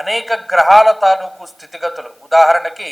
అనేక గ్రహాల తాలూకు స్థితిగతులు. ఉదాహరణకి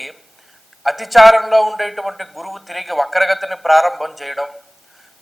అతిచారంలో ఉండేటువంటి గురువు తిరిగి వక్రగతిని ప్రారంభం చేయడం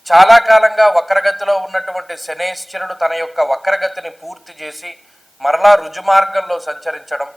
చాలా కాలంగా వక్రగతిలో ఉన్నటువంటి శనేశ్వరుడు తన యొక్క వక్రగతిని పూర్తి చేసి మరలా రుజుమార్గంలో సంచరించడం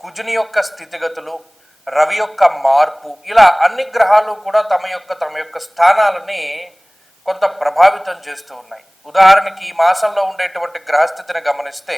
కుజుని యొక్క స్థితిగతులు రవి యొక్క మార్పు ఇలా అన్ని గ్రహాలు కూడా తమ యొక్క తమ యొక్క స్థానాలని కొంత ప్రభావితం చేస్తూ ఉన్నాయి. ఉదాహరణకి ఈ మాసంలో ఉండేటువంటి గ్రహస్థితిని గమనిస్తే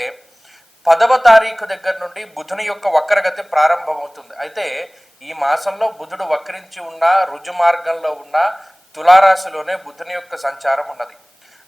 పదవ తారీఖు దగ్గర నుండి బుధుని యొక్క వక్రగతి ప్రారంభమవుతుంది. అయితే ఈ మాసంలో బుధుడు వక్రించి ఉన్న రుజు మార్గంలో ఉన్న తులారాశిలోనే బుధుని యొక్క సంచారం ఉన్నది.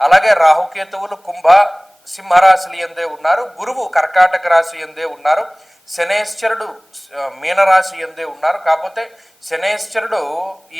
అలాగే రాహుకేతువులు కుంభ సింహరాశులు ఎందే ఉన్నారు గురువు కర్కాటక రాశి ఎందే ఉన్నారు శనేశ్వరుడు మీనరాశి ఎందే ఉన్నారు. కాకపోతే శనేశ్వరుడు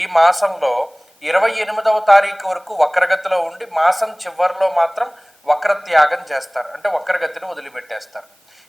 ఈ మాసంలో ఇరవై ఎనిమిదవ తారీఖు వరకు వక్రగతిలో ఉండి మాసం చివరిలో మాత్రం వక్రత్యాగం చేస్తారు. అంటే వక్రగతిని వదిలిపెట్టేస్తారు.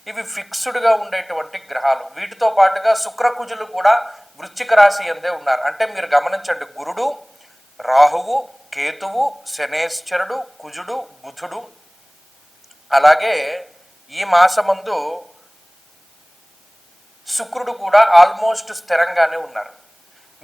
ఇవి ఫిక్స్డ్గా ఉండేటువంటి గ్రహాలు. వీటితో పాటుగా శుక్రకుజులు కూడా వృశ్చిక రాశి ఎందే ఉన్నారు. అంటే మీరు గమనించండి గురుడు రాహువు కేతువు శనేశ్వరుడు కుజుడు బుధుడు అలాగే ఈ మాసమందు శుక్రుడు కూడా ఆల్మోస్ట్ స్థిరంగానే ఉన్నారు.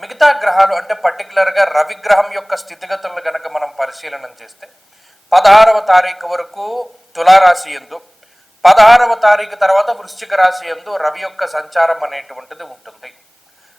మిగతా గ్రహాలు అంటే పర్టికులర్గా రవి గ్రహం యొక్క స్థితిగతులను కనుక మనం పరిశీలన చేస్తే పదహారవ తారీఖు వరకు తులారాశి ఎందు పదహారవ తారీఖు తర్వాత వృశ్చిక రాశి ఎందు రవి యొక్క సంచారం అనేటువంటిది ఉంటుంది.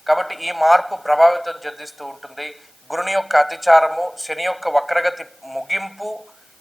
కాబట్టి ఈ మార్పు ప్రభావితం చెందిస్తూ ఉంటుంది. గురుని యొక్క అతిచారము శని యొక్క వక్రగతి ముగింపు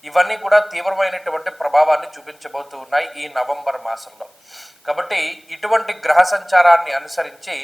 ఇవన్నీ కూడా తీవ్రమైనటువంటి ప్రభావాన్ని చూపించబోతూ ఉన్నాయి ఈ నవంబర్ మాసంలో. కాబట్టి ఇటువంటి గ్రహ సంచారాన్ని అనుసరించి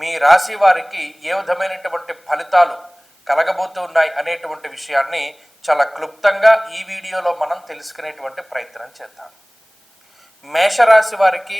మీ రాశి వారికి ఏ విధమైనటువంటి ఫలితాలు కలగబోతున్నాయి అనేటువంటి విషయాన్ని చాలా క్లుప్తంగా ఈ వీడియోలో మనం తెలుసుకునేటువంటి ప్రయత్నం చేద్దాం. మేషరాశి వారికి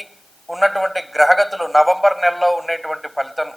ఉన్నటువంటి గ్రహగతులు నవంబర్ నెలలో ఉండేటువంటి ఫలితం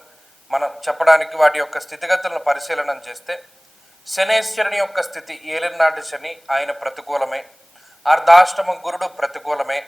మనం చెప్పడానికి వాటి యొక్క స్థితిగతులను పరిశీలన చేస్తే శనేశ్వరుని యొక్క స్థితి ఏలినాటి శని ఆయన ప్రతికూలమే. అర్ధాష్టమ గురుడు ప్రతికూలమే.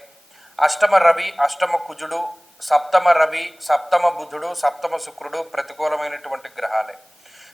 అష్టమ రవి అష్టమ కుజుడు సప్తమ రవి సప్తమ బుధుడు సప్తమ శుక్రుడు ప్రతికూలమైనటువంటి గ్రహాలే.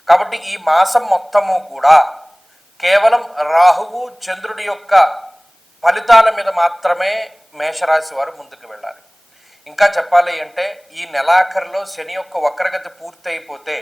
కాబట్టి ఈ మాసం మొత్తము కూడా కేవలం రాహువు చంద్రుడి యొక్క ఫలితాల మీద మాత్రమే మేషరాశి వారు ముందుకు వెళ్ళాలి. ఇంకా చెప్పాలి అంటే ఈ నెలాఖరులో శని యొక్క వక్రగతి పూర్తయిపోతే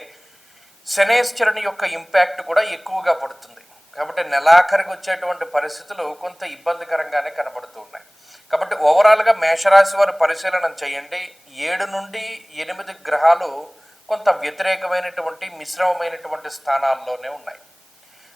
శనేశ్వరుని యొక్క ఇంపాక్ట్ కూడా ఎక్కువగా పడుతుంది. కాబట్టి నెలాఖరికి వచ్చేటువంటి పరిస్థితులు కొంత ఇబ్బందికరంగానే కనబడుతూ ఉన్నాయి. కాబట్టి ఓవరాల్గా మేషరాశి వారు పరిశీలన చేయండి. ఏడు నుండి ఎనిమిది గ్రహాలు కొంత వ్యతిరేకమైనటువంటి మిశ్రమమైనటువంటి స్థానాల్లోనే ఉన్నాయి.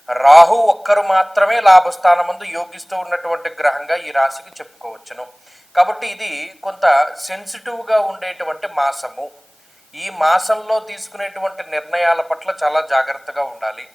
రాహు ఒక్కరు మాత్రమే లాభస్థానమందు యోగిస్తూ ఉన్నటువంటి గ్రహంగా ఈ రాశికి చెప్పుకోవచ్చును. కాబట్టి ఇది కొంత సెన్సిటివ్గా ఉండేటువంటి మాసము. ఈ మాసంలో తీసుకునేటువంటి నిర్ణయాల పట్ల చాలా జాగ్రత్తగా ఉండాలి.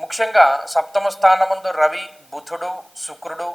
ముఖ్యంగా సప్తమ స్థానమందు రవి బుధుడు శుక్రుడు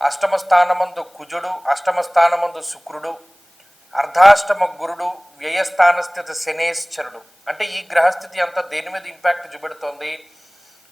అష్టమ స్థానమందు కుజుడు అష్టమ స్థానమందు శుక్రుడు అర్ధాష్టమ గురుడు వ్యయస్థానస్థిత శనేశ్చరుడు శనేశ్వరుడు. అంటే ఈ గ్రహస్థితి అంతా దేని మీద ఇంపాక్ట్ చూపెడుతోంది?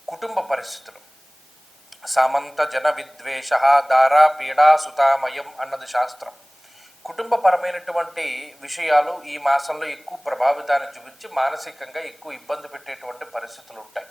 కుటుంబ పరిస్థితులు. సామంత జన విద్వేష దారా పీడా సుతామయం అన్నది శాస్త్రం. కుటుంబపరమైనటువంటి విషయాలు ఈ మాసంలో ఎక్కువ ప్రభావితాన్ని చూపించి మానసికంగా ఎక్కువ ఇబ్బంది పెట్టేటువంటి పరిస్థితులు ఉంటాయి.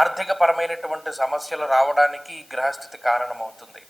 ఆర్థికపరమైనటువంటి సమస్యలు రావడానికి ఈ గ్రహస్థితి కారణమవుతుంది.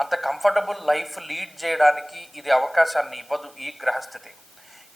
అంత కంఫర్టబుల్ లైఫ్ లీడ్ చేయడానికి ఇది అవకాశాన్ని ఇవ్వదు ఈ గ్రహస్థితి.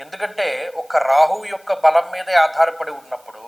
ఎందుకంటే ఒక రాహువు యొక్క బలం మీదే ఆధారపడి ఉన్నప్పుడు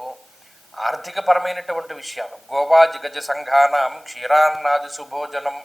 ఆర్థిక పరమైనటువంటి విషయాలు గోవా జిగజ సంఘానం క్షీరాన్నాది శుభోజనం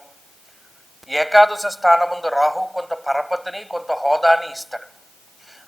ఏకాదశ స్థానముందు రాహు కొంత పరపతిని కొంత హోదాని ఇస్తాడు.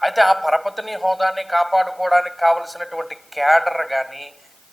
అయితే ఆ పరపతిని హోదాని కాపాడుకోవడానికి కావలసినటువంటి క్యాడర్ కానీ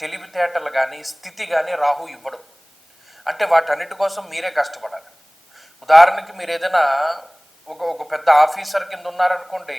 తెలివితేటలు కానీ స్థితి కానీ రాహు ఇవ్వడు. అంటే వాటన్నిటి కోసం మీరే కష్టపడాలి. ఉదాహరణకి మీరు ఏదైనా ఒక ఒక పెద్ద ఆఫీసర్ కింద ఉన్నారనుకోండి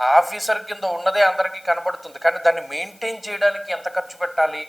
ఆ ఆఫీసర్ కింద ఉన్నదే అందరికీ కనబడుతుంది. కానీ దాన్ని మెయింటైన్ చేయడానికి ఎంత ఖర్చు పెట్టాలి?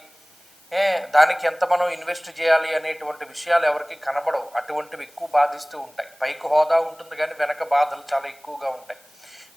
ఏ దానికి ఎంత మనం ఇన్వెస్ట్ చేయాలి అనేటువంటి విషయాలు ఎవరికి కనబడవు. అటువంటివి ఎక్కువ బాధిస్తూ ఉంటాయి. పైకి హోదా ఉంటుంది కానీ వెనక బాధలు చాలా ఎక్కువగా ఉంటాయి.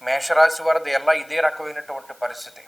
మేషరాశి వారిది ఎలా ఇదే రకమైనటువంటి పరిస్థితి.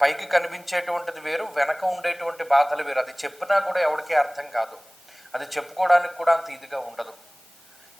పైకి కనిపించేటువంటిది వేరు వెనక ఉండేటువంటి బాధలు వేరు. అది చెప్పినా కూడా ఎవరికీ అర్థం కాదు. అది చెప్పుకోవడానికి కూడా అంత ఇదిగా ఉండదు.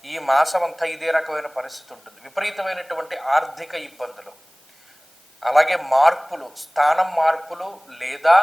ఈ మాసం అంతా ఇదే రకమైన పరిస్థితి ఉంటుంది. విపరీతమైనటువంటి ఆర్థిక ఇబ్బందులు. అలాగే మార్పులు స్థానం మార్పులు లేదా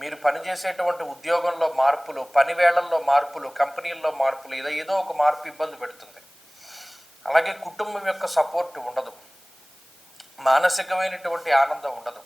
మీరు పనిచేసేటువంటి ఉద్యోగంలో మార్పులు పని వేళల్లో మార్పులు కంపెనీల్లో మార్పులు ఏదో ఏదో ఒక మార్పు ఇబ్బంది పెడుతుంది. అలాగే కుటుంబం యొక్క సపోర్ట్ ఉండదు. మానసికమైనటువంటి ఆనందం ఉండదు.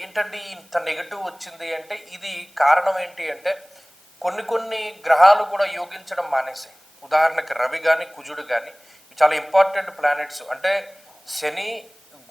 ఏంటంటే ఇంత నెగటివ్ వచ్చింది అంటే ఇది కారణం ఏంటి అంటే కొన్ని కొన్ని గ్రహాలు కూడా యోగించడం మానేసాయి ఉదాహరణకి రవి కానీ కుజుడు కానీ చాలా ఇంపార్టెంట్ ప్లానెట్స్ అంటే శని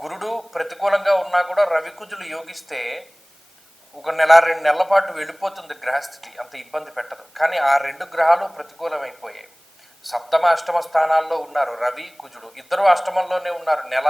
గురుడు ప్రతికూలంగా ఉన్నా కూడా రవి కుజులు యోగిస్తే ఒక నెల రెండు నెలల పాటు వెళ్ళిపోతుంది గ్రహస్థితి అంత ఇబ్బంది పెట్టదు. కానీ ఆ రెండు గ్రహాలు ప్రతికూలమైపోయాయి. సప్తమ అష్టమ స్థానాల్లో ఉన్నారు రవి కుజుడు. ఇద్దరు అష్టమంలోనే ఉన్నారు నెల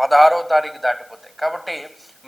పదహారో తారీఖు దాటిపోతే. కాబట్టి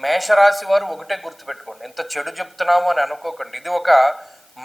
మేషరాశి వారు ఒకటే గుర్తుపెట్టుకోండి. ఎంత చెడు చెప్తున్నాము అని అనుకోకండి. ఇది ఒక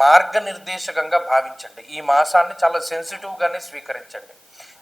మార్గనిర్దేశకంగా భావించండి. ఈ మాసాన్ని చాలా సెన్సిటివ్గానే స్వీకరించండి.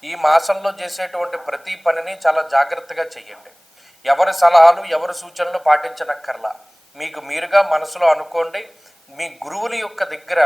ఈ మాసంలో చేసేటువంటి ప్రతి పనిని చాలా జాగ్రత్తగా చేయండి. ఎవరి సలహాలు ఎవరి సూచనలు పాటించనక్కర్లా. మీకు మీరుగా మనసులో అనుకోండి మీ గురువుల యొక్క దగ్గర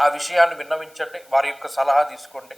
ఆ విషయాన్ని విన్నవించండి వారి యొక్క సలహా తీసుకోండి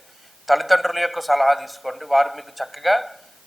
తల్లిదండ్రుల యొక్క సలహా తీసుకోండి వారు మీకు చక్కగా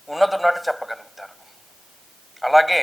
ఉన్నదున్నట్టు చెప్పగలుగుతారు. అలాగే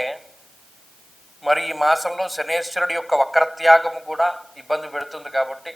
మరి ఈ మాసంలో శనేశ్వరుడి యొక్క వక్రత్యాగము కూడా ఇబ్బంది పెడుతుంది కాబట్టి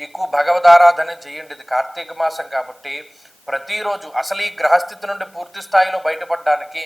ఎక్కువ భగవదారాధన చేయండి. ఇది కార్తీక మాసం కాబట్టి ప్రతిరోజు అసలు ఈ గ్రహస్థితి నుండి పూర్తి స్థాయిలో బయటపడడానికి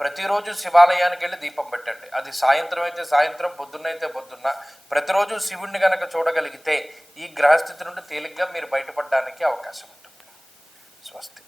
ప్రతిరోజు శివాలయానికి వెళ్ళి దీపం పెట్టండి. అది సాయంత్రం అయితే సాయంత్రం పొద్దున్నైతే పొద్దున్న. ప్రతిరోజు శివుణ్ణి కనుక చూడగలిగితే ఈ గ్రహస్థితి నుండి తేలిగ్గా మీరు బయటపడడానికి అవకాశం ఉంటుంది. స్వస్తి.